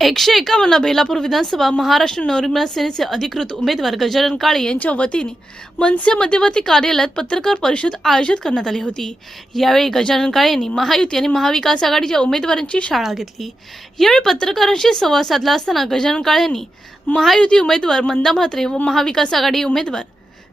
एकशे एकावन्न बेलापूर विधानसभा महाराष्ट्र नवनिर्माण सेनेचे अधिकृत उमेदवार गजानन काळे यांच्या वतीने मनसे मध्यवर्ती कार्यालयात पत्रकार परिषद आयोजित करण्यात आली होती. यावेळी गजानन काळे यांनी महायुती आणि महाविकास आघाडीच्या उमेदवारांची शाळा घेतली. यावेळी पत्रकारांशी संवाद साधला असताना गजानन काळे यांनी महायुती उमेदवार मंदा म्हात्रे व महाविकास आघाडी उमेदवार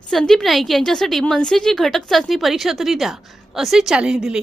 संदीप नाईक यांच्यासाठी मनसेची घटक चाचणी परीक्षा तरी द्या असे चॅलेंज दिले.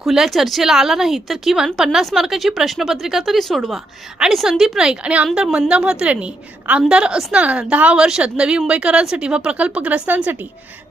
खुल्या चर्चेला आला नाही तर किमान पन्नास मार्काची प्रश्नपत्रिका तरी सोडवा. आणि संदीप नाईक आणि आमदार मंदा म्हात्रे यांनी आमदार असताना दहा वर्षात नवी मुंबईकरांसाठी व प्रकल्पग्रस्तांसाठी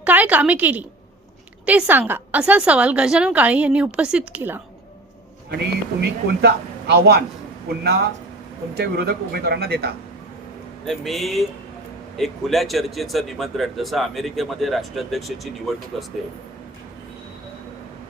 काय कामे केली? ते सांगा. असा सवाल गजानन काळे यांनी उपस्थित केला. आणि तुम्ही कोणतं आव्हान पुन्हा तुमच्या विरोधक उमेदवारांना देता? मी एक खुल्या चर्चेचं निमंत्रण जसं अमेरिकेमध्ये राष्ट्राध्यक्षाची निवडणूक असते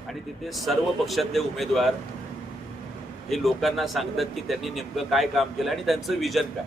आणि तिथे सर्व पक्षातले उमेदवार हे लोकांना सांगतात की त्यांनी नेमकं काय काम केलं आणि त्यांचं विजन काय.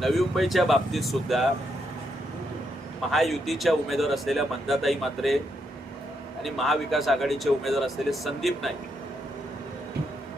नवी मुंबईच्या बाबतीत सुद्धा महायुतीच्या उमेदवार असलेल्या मंदाताई मात्रे आणि महाविकास आघाडीचे उमेदवार असलेले संदीप नाईक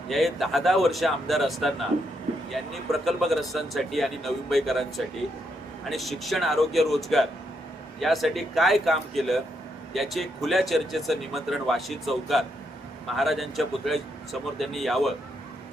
हे दहा दहा वर्ष आमदार असताना यांनी प्रकल्पग्रस्तांसाठी आणि नवी मुंबईकरांसाठी आणि शिक्षण आरोग्य रोजगार यासाठी काय काम केलं याचे खुल्या चर्चेचं निमंत्रण वाशी चौकात महाराजांच्या पुतळ्यासमोर त्यांनी यावं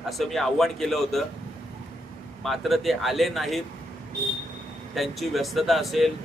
असं मी आव्हान केलं होतं. मात्र ते आले नाहीत. त्यांची व्यस्तता असेल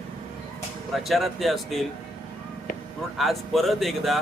प्रचारात ते असतील. म्हणून आज परत एकदा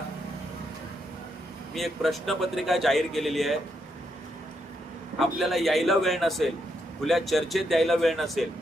मी एक प्रश्नपत्रिका जाहीर केलेली आहे. आपल्याला यायला वेळ नसेल खुल्या चर्चेत द्यायला वेळ नसेल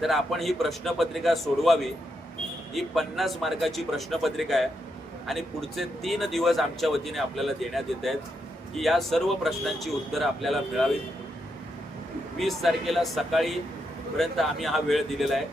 तर आपण ही प्रश्नपत्रिका सोडवावी. ही पन्नास मार्काची प्रश्नपत्रिका आहे. आणि पुढचे तीन दिवस आमच्या वतीने आपल्याला देण्यात येत आहेत. की या सर्व प्रश्नांची उत्तरं आपल्याला मिळावीत. वीस तारखेला सकाळी पर्यंत आम्ही हा वेळ दिलेला आहे.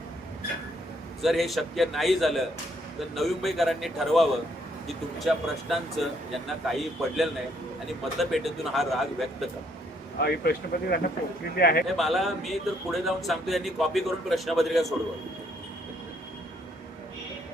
जर हे शक्य नाही झालं तर नवी मुंबईकरांनी ठरवावं की तुमच्या प्रश्नांचं यांना काही पडलेलं नाही आणि मतपेटीतून हा राग व्यक्त करा. प्रश्नपत्रिका आहे. मला मी तर पुढे जाऊन सांगतो यांनी कॉपी करून प्रश्नपत्रिका सोडवा.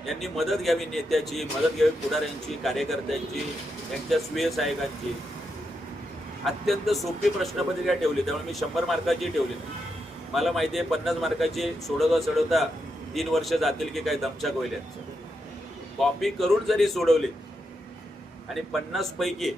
यांनी मदत घ्यावी नेत्याची मदत घ्यावी पुढाऱ्यांची कार्यकर्त्यांची त्यांच्या सुय सहायकांची अत्यंत सोपी प्रश्नपत्रिका ठेवली त्यामुळे मी शंभर मार्काची ठेवली नाही. मला माहिती आहे पन्नास मार्काची सोडवता सोडवता तीन वर्ष जातील की काय दमछाक होईल यांचं. कॉपी करून जरी सोडवली आणि पन्नास पैकी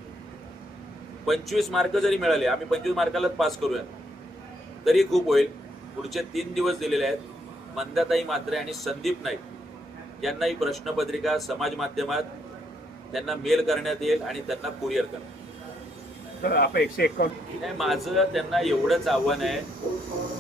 पंचवीस मार्क जरी मिळाले आम्ही पंचवीस मार्कालाच पास करूया तरी खूप होईल. पुढचे तीन दिवस दिलेले आहेत. मंदाताई मात्रे आणि संदीप नाईक. यांना ही प्रश्नपत्रिका समाज माध्यमात त्यांना मेल करण्यात येईल आणि त्यांना कुरिअर एकशे नाही माझं त्यांना एवढंच आव्हान आहे.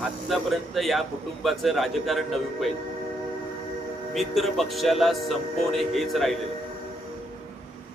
आतापर्यंत या कुटुंबाचं राजकारण नवी मुंबईत मित्र पक्षाला संपवणे हेच राहिलेलं आहे.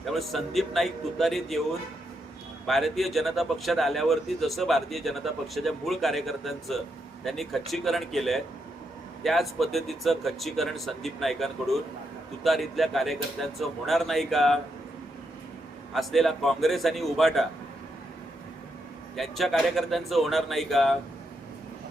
त्यामुळे संदीप नाईक तुतारीत येऊन भारतीय जनता पक्षात आल्यावरती जसं भारतीय जनता पक्षाच्या मूळ कार्यकर्त्यांचं त्यांनी खच्चीकरण केलंय त्याच पद्धतीचं खच्चीकरण संदीप नाईकांकडून. तुतारीतल्या कार्यकर्त्यांचं होणार नाही का? असलेला काँग्रेस आणि उभाटा. यांच्या कार्यकर्त्यांचं होणार नाही का?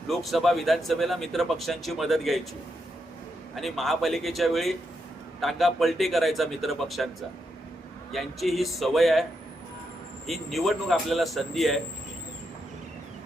लोकसभा विधानसभेला मित्र पक्षांची मदत घ्यायची. आणि महापालिकेच्या वेळी टांगा पलटी करायचा मित्र पक्षांचा यांची ही सवय आहे. ही निवडणूक आपल्याला संधी आहे.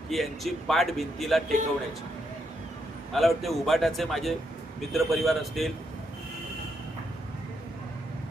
की यांची पाठ भिंतीला टेकवण्याची. मला वाटते उबाटाचे माझे मित्रपरिवार असतील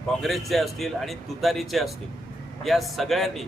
काँग्रेसचे असतील आणि तुतारीचे असतील या सगळ्यांनी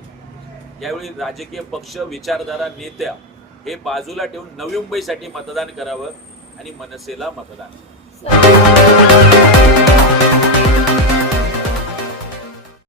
यावेळी राजकीय पक्ष विचारधारा नेत्या हे बाजूला ठेवून नवी मुंबईसाठी मतदान करावं आणि मनसेला मतदान.